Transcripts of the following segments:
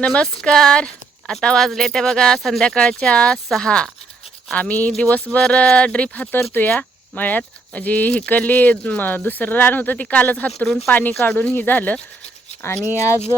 नमस्कार. आता वाजले ते बघा संध्याकाळच्या सहा. आम्ही दिवसभर ड्रीप हातरतो या मळ्यात. म्हणजे हिकली दुसरं रान होतं ती कालच हातरून पाणी काढून ही झालं. आणि आज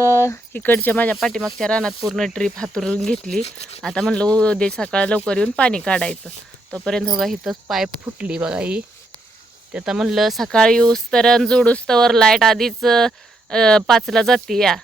इकडच्या माझ्या पाठीमागच्या रानात पूर्ण ट्रीप हातरून घेतली. आता म्हणलं उद्या सकाळ लवकर येऊन पाणी काढायचं. तोपर्यंत बघा इथं पाईप फुटली बघा ही. ते आता म्हणलं सकाळी येऊस तर अन जोडूस तर लाइट आधीच पाचला जाते या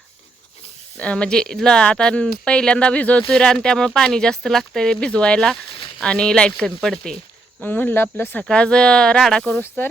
म्हणजे ल आता पहिल्यांदा भिजवतोय आणि त्यामुळं पाणी जास्त लागतंय भिजवायला आणि लाइट कमी पडते. मग म्हणलं आपलं सकाळच राडा करूस तर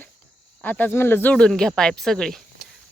आताच म्हणलं जोडून घ्या पाईप सगळी.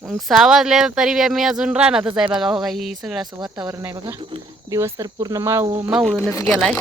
मग सहा वाजल्या तरी आम्ही अजून रानातच आहे बघा हो बघा ही सगळं असं वातावरण आहे बघा. दिवस तर पूर्ण मावू मावळूनच गेलाय.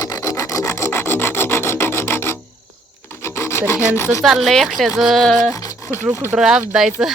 तर ह्यांचं चाललंय एकट्याचं खुटरू खुटरू आपदायचं.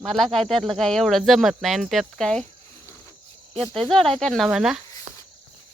मला काय त्यातलं काय एवढं जमत नाही आणि त्यात काय येतंय जड आहे त्यांना म्हणा.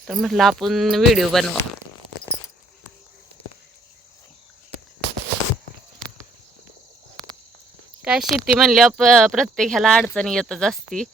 तर म्हटलं आपण व्हिडिओ बनवा. काय शेती म्हणल्यावर प प्रत्येक ह्याला अडचणी येतच असती.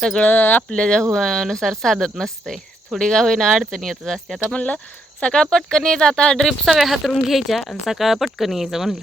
सगळं आपल्या नुसार साधत नसतंय. थोडी का होईना अडचणी येतच असते. आता म्हणलं सकाळ पटकन यायचं आता ड्रिप सगळ्या हातरून घ्यायच्या आणि सकाळ पटकन यायचं म्हणलं.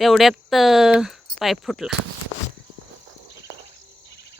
तेवढ्यात पाय पाईप फुटला.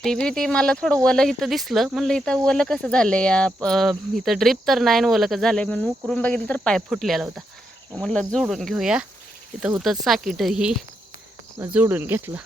ती बी ती मला थोडं ओलं इथं दिसलं. म्हणलं इथं ओलं कसं झालं या इथं ड्रीप तर नाही ना ओलं कसं झालं म्हणून उकरून बघितलं तर पाय फुटलेला होता. मग म्हणलं जोडून घेऊया. इथं होतं साकीट ही. मग जोडून घेतलं.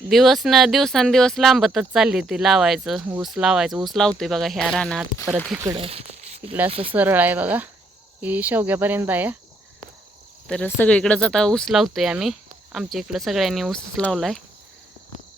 दिवस ना दिवसांदिवस लांबतच चालली ती लावायचं ऊस लावायचं. ऊस लावतोय बघा ह्या रानात परत इकडं. इकडं असं सरळ आहे बघा. ही शेवग्यापर्यंत आहे. तर सगळीकडंच आता ऊस लावतोय आम्ही. आमच्या इकडं सगळ्यांनी ऊसच लावला आहे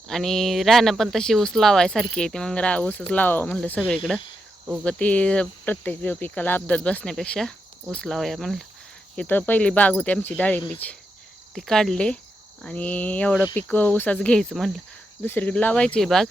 आणि रानं पण तशी ऊस लावायसारखी आहे ती मग रा ऊसच लावावं म्हणलं सगळीकडं. उगं ती प्रत्येक पिकाला अपघात बसण्यापेक्षा ऊस लावूया म्हणलं. इथं पहिली बाग होती आमची डाळिंबीची. ती काढली आणि एवढं पीक ऊसाच घ्यायचं म्हणलं. दुसरीकडे लावायची बाग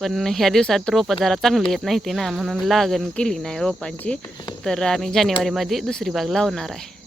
पण ह्या दिवसात रोपं जरा चांगली येत नाही ती ना म्हणून लागण केली नाही रोपांची. तर आम्ही जानेवारीमध्ये दुसरी बाग लावणार आहे.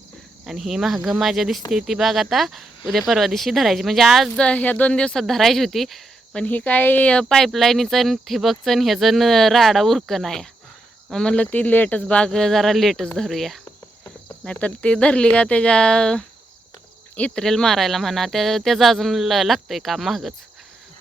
आणि ही महाग माझ्या दिसते ती बाग आता उद्या परवा दिवशी धरायची. म्हणजे आज ह्या दोन दिवसात धरायची होती पण ही काय पाईपलाईनीचं ठिबकचं ह्याचं न राडा उरकं आहे मग म्हणलं ती लेटच बाग जरा लेटच धरूया. नाहीतर ती धरली का त्याच्या इत्रेल मारायला म्हणा त्या त्याचं अजून ल- लागतंय काम महागच.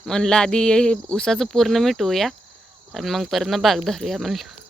म्हणलं आधी हे ऊसाचं पूर्ण मिटवूया आणि मग परत बाग धरूया म्हणलं.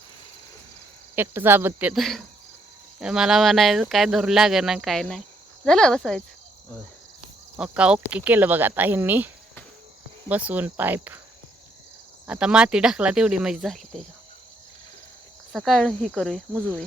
एकटंच तर मला म्हणायचं काय धरू लागे ना काय नाही. झालं बसवायचं. ओका ओके केलं बघा आता ह्यांनी. बसवून पाईप. आता माती टाकला तेवढी मजा झाली त्याच्या सकाळ ही करूया मुजूया.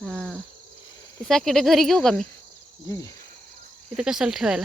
हां. ती साकीडे घरी घेऊ का मी? इथं कशाला ठेवायला?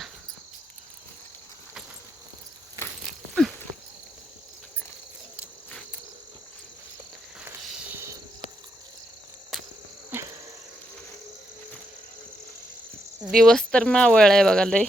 दिवस तर मावळलाय बघा लय.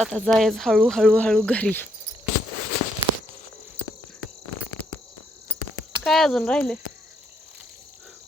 आता जायच हळू हळू हळू घरी. काय अजून राहिले?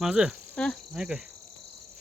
माझं? हं? नाही काय.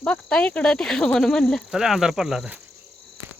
बघता इकडं तिकडं म्हणून म्हणलं. चला अंधार पडला आता.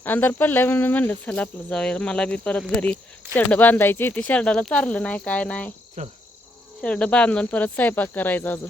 अंधार पडलाय म्हणून म्हणलं चला आपलं जाऊया. मला बी परत घरी शर्ट बांधायची ती शर्टाला चारलं नाही काय नाही. चल. शर्ट बांधून परत स्वयंपाक करायचा अजून.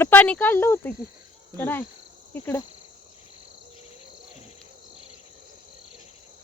इकडं पाणी काढलं होतं की. का नाही इकडं.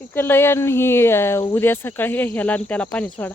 इकडलं आणि ही उद्या सकाळी ह्याला आणि त्याला पाणी सोडा.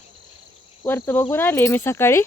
वरचं बघून आली मी सकाळी.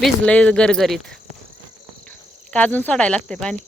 भिजलंय गरगरीत का अजून सोडायला लागते पाणी?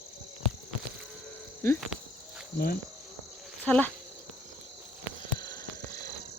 चला.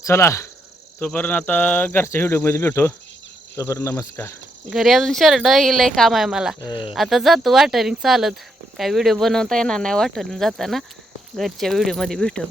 चला. तोपर्यंत आता घरच्या व्हिडिओमध्ये भेटू. तोपर्यंत नमस्कार. घरी अजून शर्ट लय काम आहे मला. आता जातो वाटणी चालत. काय व्हिडिओ बनवता येणार नाही वाटणी जाताना. घरच्या व्हिडिओमध्ये भेटू